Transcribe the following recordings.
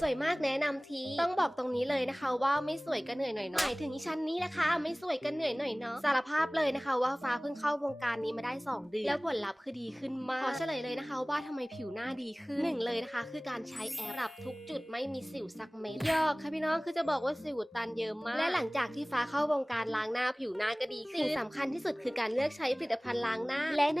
สวยมากแนะนำที ต้องบอกตรงนี้เลยนะคะ ว่าไม่สวยก็เหนื่อยหน่อยเนาะหมายถึงอีชั้นนี้นะคะ ไม่สวยก็เหนื่อยหน่อยเนาะสารภาพเลยนะคะ ว่าฟ้าเพิ่งเข้าวงการนี้มาได้ 2 เดือนแล้วผลลัพธ์คือดีขึ้นมากขอเฉลยเลยนะคะ ว่าทำไมผิวหน้าดีขึ้นหนึ่งเลยนะคะ คือการใช้แอปปรับทุกจุดไม่มีสิวสักเม็ดยอกค่ะพี่น้องคือจะบอกว่าสิวอุดตันเยอะมาก และหลังจากที่ฟ้าเข้าวงการล้างหน้าผิวหน้าก็ดีขึ้นสิ่งสำคัญที่สุดคือการเลือกใช้ผลิตภัณฑ์ล้างหน้า และใน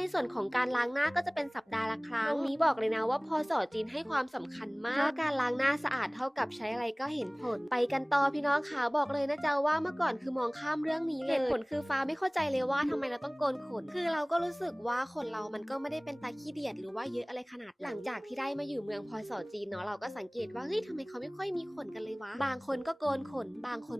ส่วนของการล้างหน้าก็จะเป็นสัปดาห์ละครั้งตรงนี้บอกเลยนะว่าพอสอจีนให้ความสำคัญมากเพราะการล้างหน้าสะอาดเท่ากับใช้อะไรก็เห็นผล ไปกันต่อพี่น้องค่ะบอกเลยนะจ๊ะว่าเมื่อก่อนคือมองข้ามเรื่องนี้เลยเหตุผลคือฟ้าไม่เข้าใจเลยว่าทำไมเราต้องโกนขน คือเราก็รู้สึกว่าขนเรามันก็ไม่ได้เป็นตาขี้เดียดหรือว่าเยอะอะไรขนาดหลังจากที่ได้มาอยู่เมืองพอสอจีนเนาะเราก็สังเกตว่าเฮ้ยทำไมเขาไม่ค่อยมีขนกันเลยวะ บางคนก็โกนขน บางคน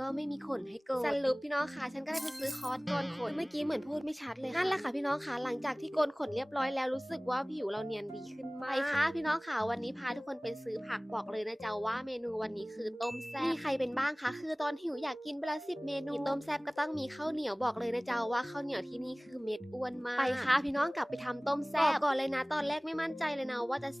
ก็ไม่มีขนให้โกนสรุปพี่น้องค่ะฉันก็ได้ไปซื้อคอร์สโกนขนเมื่อกี้เหมือนพูดไม่ชัดเลยนั่นแหละค่ะพี่น้องค่ะหลังจากที่โกนขนเรียบร้อยแล้วรู้สึกว่าผิวเราเนียนดีขึ้นมากไปค่ะพี่น้องค่ะวันนี้พาทุกคนไปซื้อผักบอกเลยนะจ๊ะว่าเมนูวันนี้คือต้มแซ่บมีใครเป็นบ้างคะ คือตอนหิวอยากกินเวลาสิบเมนูต้มแซ่บก็ต้องมีข้าวเหนียวบอกเลยนะจ๊ะว่าข้าวเหนียวที่นี่คือเม็ดอ้วนมากไปค่ะพี่น้องกลับไปทำต้มแซ่บก่อนเลยนะ ตอนแรกไม่มั่นใจเลยนะว่าจะแ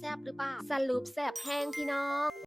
ซ่บหรือเปล่าสรุปแซ่บแห้งพี่น้อง